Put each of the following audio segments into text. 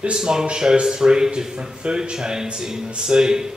This model shows three different food chains in the sea.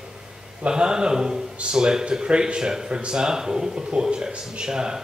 Lahana will select a creature, for example, the Port Jackson shark.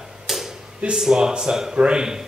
This lights up green.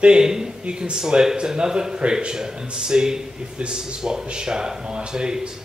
Then you can select another creature and see if this is what the shark might eat.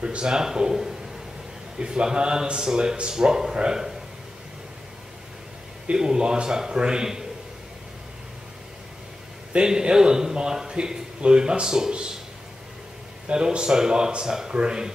For example, if Lahana selects rock crab, it will light up green. Then Ellen might pick blue mussels. That also lights up green.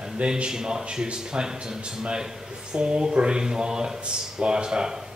And then she might choose plankton to make the four green lights light up.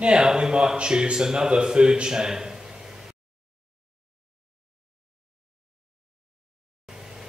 Now we might choose another food chain.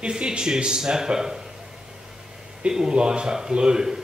If you choose snapper, it will light up blue.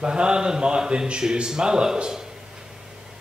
Lahana might then choose mullet,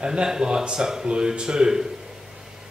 and that lights up blue too.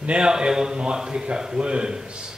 Now Ellen might pick up worms.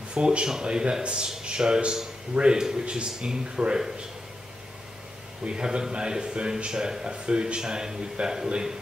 Unfortunately, that shows red, which is incorrect. We haven't made a food, chain with that link.